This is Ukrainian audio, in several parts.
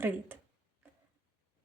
Привіт.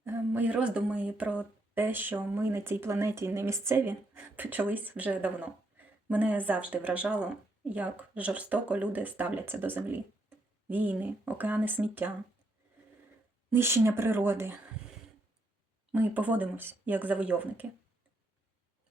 Е, Мої роздуми про те, що ми на цій планеті не місцеві, почались вже давно. Мене завжди вражало, як жорстоко люди ставляться до землі. Війни, океани сміття, нищення природи. Ми поводимось як завойовники,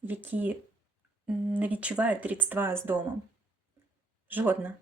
які не відчувають рідства з домом. Жодна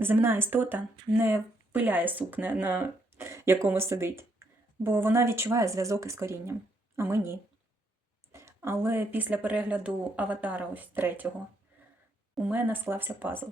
земна істота не пиляє сукне, на якому сидить, бо вона відчуває зв'язок із корінням, а ми ні. Але після перегляду аватара ось третього у мене склався пазл.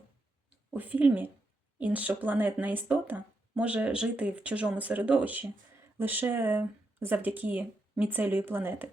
У фільмі іншопланетна істота може жити в чужому середовищі лише завдяки міцелію планети,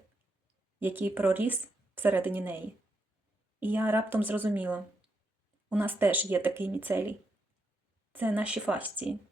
який проріс всередині неї. І я раптом зрозуміла, у нас теж є такий міцелій. Це наші фасції.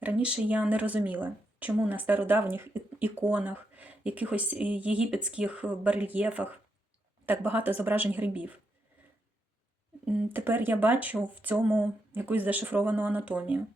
Раніше я не розуміла, чому на стародавніх іконах, якихось е, єгипетських барельєфах так багато зображень грибів. Тепер я бачу в цьому якусь зашифровану анатомію.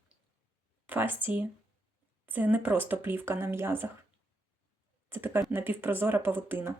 Фасції це не просто плівка на м'язах, це така напівпрозора павутина,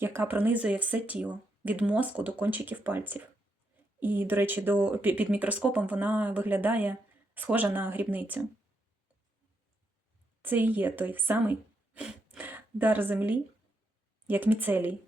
яка пронизує все тіло від мозку до кончиків пальців. І, до речі, до, під мікроскопом вона виглядає схожа на грібницю. Це і є той самий дар землі, як міцелій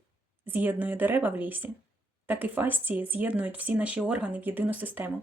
з'єднує дерева в лісі, так і фасції з'єднують всі наші органи в єдину систему.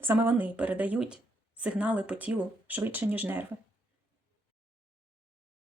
Саме вони передають сигнали по тілу швидше, ніж нерви.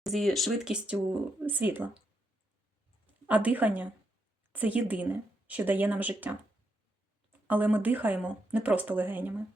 Зі швидкістю світла. А дихання це єдине, що дає нам життя. Але ми дихаємо не просто легенями.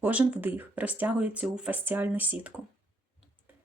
Кожен вдих розтягує цю фасціальну сітку.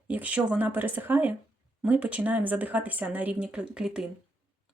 Якщо вона пересихає, ми починаємо задихатися на рівні клітин,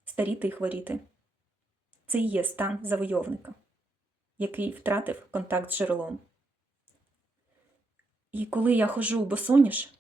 старіти і хворіти. Це і є стан завойовника, який втратив контакт з джерелом. І коли я ходжу босоніж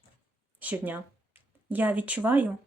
щодня, я відчуваю,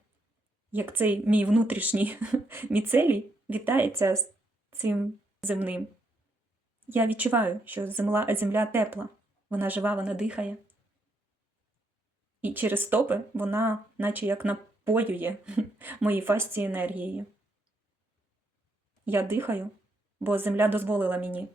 як цей мій внутрішній міцелій вітається з цим земним. Я відчуваю, що земля, земля тепла, вона жива, вона дихає. І через стопи вона, наче як напоює мої фасції енергією. Я дихаю, бо земля дозволила мені.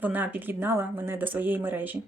Вона під'єднала мене до своєї мережі.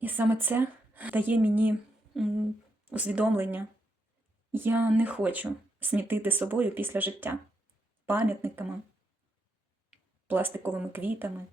І саме це дає мені усвідомлення. Я не хочу смітити собою після життя пам'ятниками, пластиковими квітами.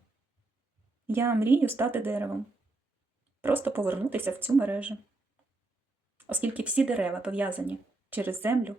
Я мрію стати деревом, просто повернутися в цю мережу. Оскільки всі дерева пов'язані через землю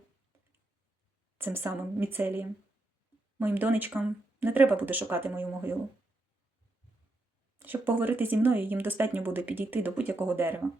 цим самим міцелієм, моїм донечкам не треба буде шукати мою могилу. Щоб поговорити зі мною, їм достатньо буде підійти до будь-якого дерева,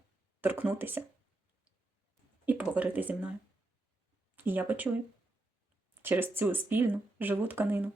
торкнутися і поговорити зі мною. І я почую через цю спільну живу тканину.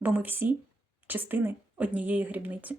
Бо ми всі частини однієї грібниці.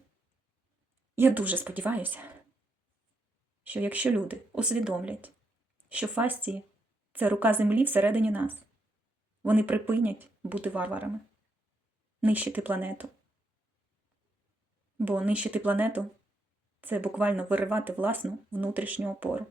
Я дуже сподіваюся, що якщо люди усвідомлять, що фасції це рука землі всередині нас, вони припинять бути варварами, нищити планету. Бо нищити планету це буквально виривати власну внутрішню опору.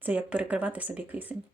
Це як перекривати собі кисень.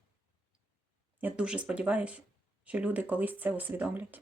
Я дуже сподіваюся, що люди колись це усвідомлять.